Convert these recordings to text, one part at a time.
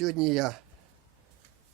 Сьогодні я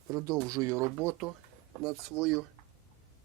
продовжую роботу над своєю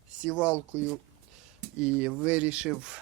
сівалкою і вирішив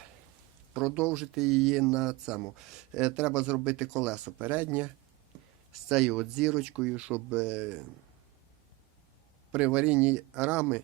продовжити її на цьому. Е, Треба зробити колесо переднє з цією от зірочкою, щоб е, при варінні рами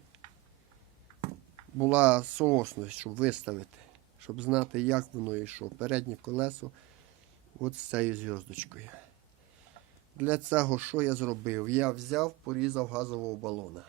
була соосність, щоб виставити, щоб знати, як воно і що. Переднє колесо от з цією зв'язочкою. Для цього що я зробив? Я взяв, порізав газового балона.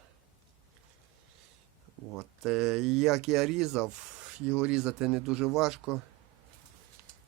От. е, Як я різав, його різати не дуже важко.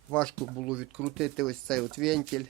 Важко було відкрутити ось цей от вентиль.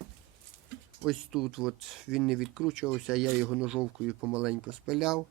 Ось тут от він не відкручувався, я його ножовкою помаленьку спиляв.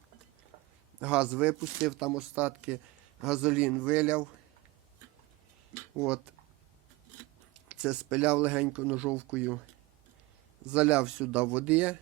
Газ випустив там остатки, газолін виляв. От. Це спиляв легенько ножовкою заляв сюди води.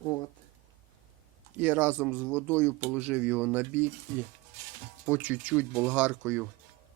От. І разом з водою положив його на бік і по чуть-чуть болгаркою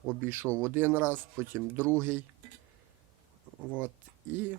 обійшов один раз, потім другий. От. І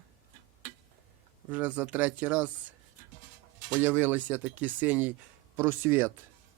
вже за третій раз появився такий синій просвіт.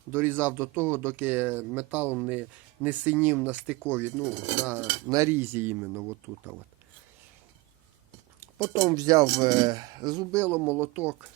Дорізав до того, доки металом не, не синів на стикові, ну, на, на різі іменно отут. От. Потім взяв е, зубило, молоток,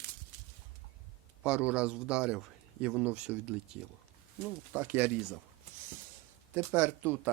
пару разів вдарив і воно все відлетіло. Ну, так я різав. Тепер тут,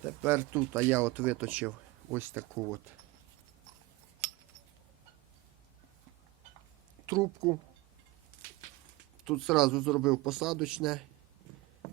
тепер тут я от виточив ось таку от трубку. Тут зразу зробив посадочне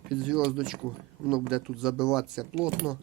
під зв'язочку. Воно буде тут забиватися плотно.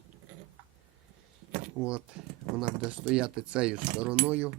От, вона буде стояти цією стороною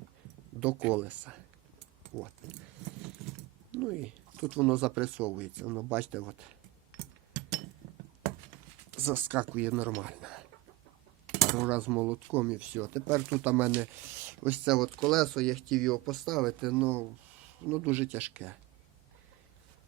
до колеса. От. Ну і тут воно запресовується. Воно, бачите, от, заскакує нормально. Раз молотком і все. Тепер тут у мене ось це от колесо, я хотів його поставити, але воно дуже тяжке.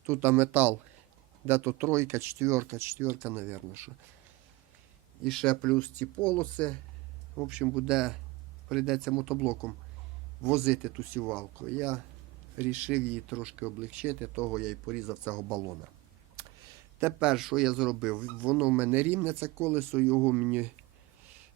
Тут метал, де то тройка, четверка, четверка, мабуть. І ще плюс ці полоси. В общем, буде, прийдеться мотоблоком возити ту сівалку. Я вирішив її трошки облегчити, того я і порізав цього балона. Тепер, що я зробив? Воно в мене рівне це колесо, його мені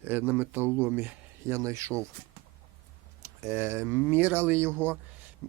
е, на металоломі я знайшов. Е, мірали його,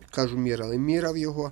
кажу, мірали, мірав його.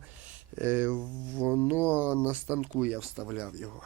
Е, воно на станку я вставляв його.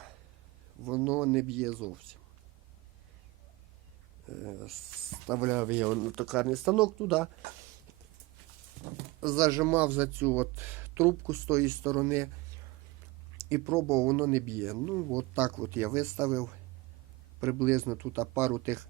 Воно не б'є зовсім. Вставляв його на токарний станок туди. Зажимав за цю от трубку з тої сторони і пробував, воно не б'є. Ну, от так от я виставив. Приблизно тут пару тих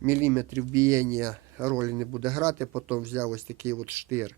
міліметрів бієння ролі не буде грати. Потім взяв ось такий от штир.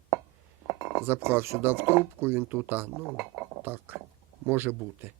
Запхав сюди в трубку, він тут, ну, так, може бути.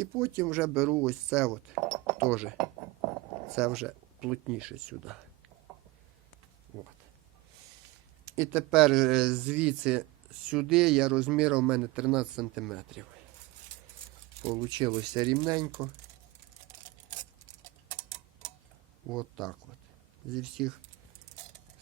І потім вже беру ось це от теж. Це вже плотніше сюди. От. І тепер е, звідси сюди я розмірив у мене 13 см. Получилося рівненько. От так от. Зі всіх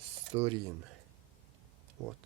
сторін. От.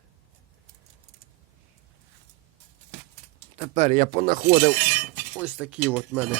Тепер я понаходив ось такі от в мене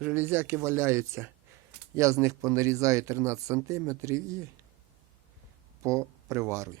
железяки валяються. Я з них понарізаю 13 см і поприварую.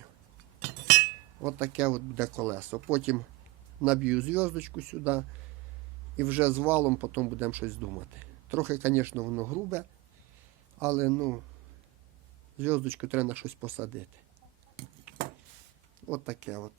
От таке от буде колесо. Потім наб'ю зв'язочку сюди і вже з валом потім будемо щось думати. Трохи, звісно, воно грубе, але ну, зв'язочку треба щось посадити. От таке от.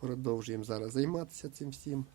Продовжуємо зараз займатися цим всім.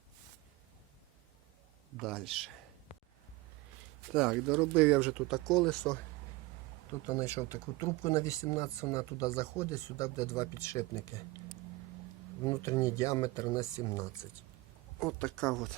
Далі. Так, доробив я вже тут колесо. Тут я знайшов таку трубку на 18, вона туди заходить, сюди буде два підшипники. Внутрішній діаметр на 17. От така от.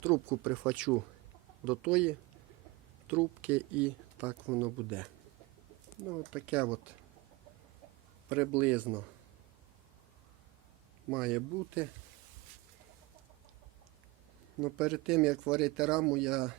Трубку прихвачу до тої трубки і так воно буде. Ну, от таке от приблизно має бути. Ну, перед тим як варити раму, я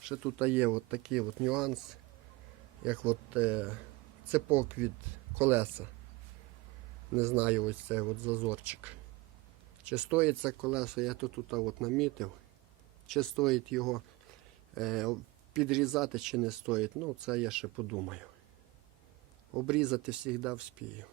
ще тут є от такий от нюанс, як от е, цепок від колеса. Не знаю, ось цей от зазорчик. Чи стоїть це колесо, я то тут от намітив. Чи стоїть його е, підрізати, чи не стоїть. Ну, це я ще подумаю. Обрізати завжди вспію.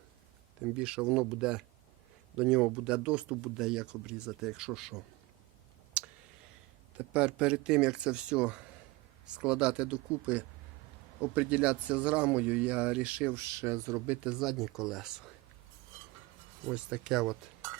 Тим більше воно буде, до нього буде доступ, буде як обрізати, якщо що. Тепер перед тим, як це все складати докупи, оприділятися з рамою, я вирішив ще зробити заднє колесо. Ось таке от.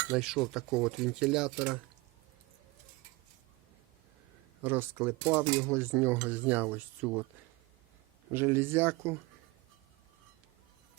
Знайшов такого от вентилятора. Розклепав його з нього, зняв ось цю от железяку.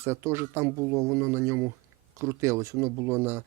Це теж там було, воно на ньому крутилось, воно було на,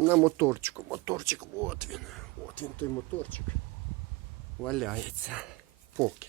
на моторчику. Моторчик, от він. От він той моторчик. Валяється. Поки.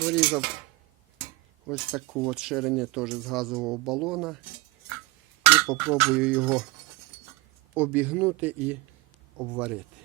Вирізав ось таку от ширини теж з газового балона. І попробую його обігнути і обварити.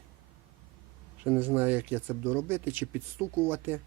Ще не знаю, як я це буду робити, чи підстукувати,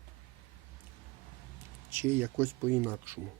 чи якось по-інакшому.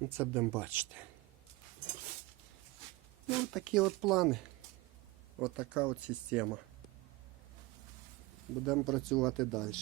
Ну, Це будемо бачити. Ну, такі от плани. От така от система. Будемо працювати далі.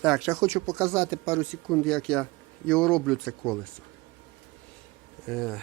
Так, ще хочу показати пару секунд, як я його роблю це колесо. Е,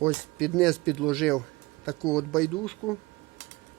ось під низ підложив таку от байдужку,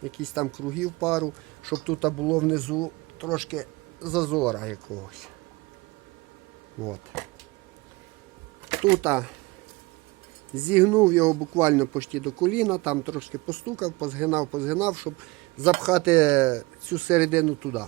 якісь там кругів пару, щоб тут було внизу трошки зазора якогось. От. Тут зігнув його буквально почти до коліна, там трошки постукав, позгинав, позгинав, щоб запхати цю середину туди.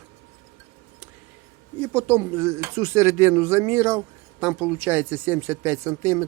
І потім цю середину заміряв, там виходить 75 см.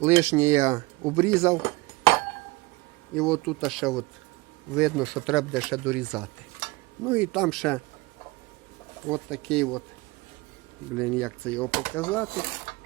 Лишнє я обрізав. І от тут ще от видно, що треба буде ще дорізати. Ну і там ще от такий от, блін, як це його показати,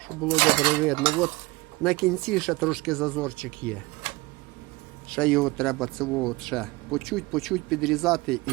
щоб було добре видно. От на кінці ще трошки зазорчик є. Ще його треба от ще по чуть, по чуть підрізати і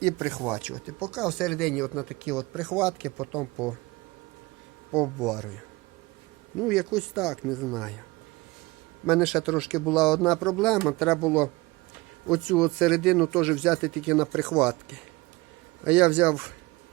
і прихвачувати. Поки всередині от на такі от прихватки, потім по, пообварюю. Ну, якось так, не знаю. У мене ще трошки була одна проблема. Треба було оцю от середину теж взяти тільки на прихватки. А я взяв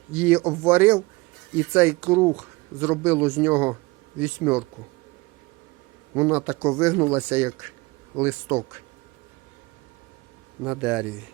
її обварив і цей круг зробило з нього вісьмерку. Вона тако вигнулася, як листок на дереві.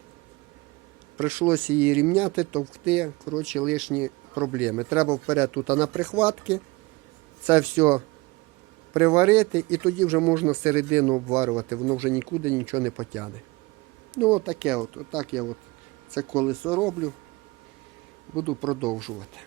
Прийшлося її рівняти, товкти, коротше, лишні проблеми. Треба вперед тут на прихватки. Це все приварити і тоді вже можна середину обварювати, воно вже нікуди нічого не потягне. Ну, отаке от, отак я от це колесо роблю. Буду продовжувати.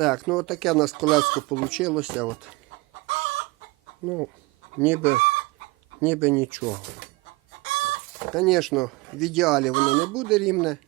Так, ну отаке у нас колесо вийшло. От. Ну, ніби, ніби нічого. Звісно, в ідеалі воно не буде рівне.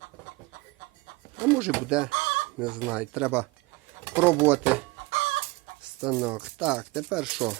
А може буде, не знаю. Треба пробувати станок. Так, тепер що?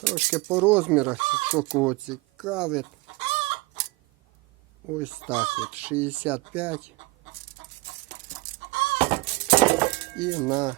Трошки по розмірах, якщо кого цікавить. Ось так от. 65. І на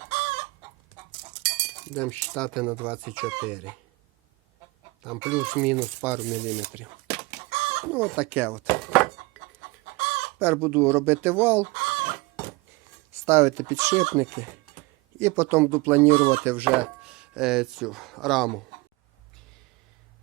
будемо считати на 24. Там плюс-мінус пару міліметрів. Ну, отаке от. Тепер буду робити вал, ставити підшипники і потім буду планувати вже е, цю раму.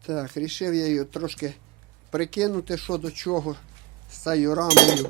Так, рішив я її трошки прикинути, що до чого з цією рамою,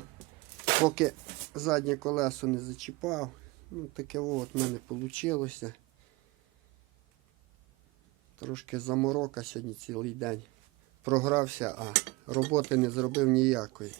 поки заднє колесо не зачіпав. Ну, таке от в мене вийшло. Трошки заморока сьогодні цілий день. Програвся, а роботи не зробив ніякої.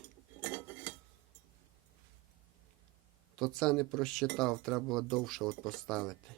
То це не просчитав, треба було довше от поставити.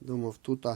Думав, тут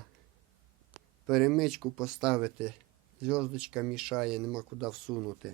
перемичку поставити. Зв'язочка мішає, нема куди всунути.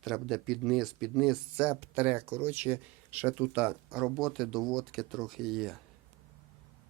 Треба буде під низ, під низ, цеп тре. Коротше, ще тут роботи, доводки трохи є.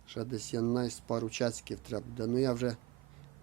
Ще десь я найс пару часиків треба буде. Ну я вже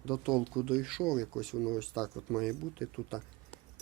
до толку дійшов, якось воно ось так от має бути. Тут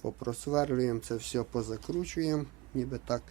Попросверлюємо це все, позакручуємо, ніби так,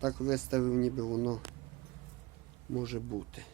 так виставив, ніби воно може бути.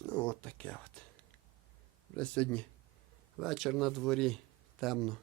Ну, от таке от. Вже сьогодні вечір на дворі, темно.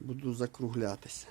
Буду закруглятися.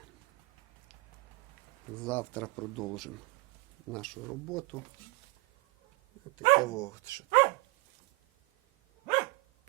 Завтра продовжимо нашу роботу. Таке от що.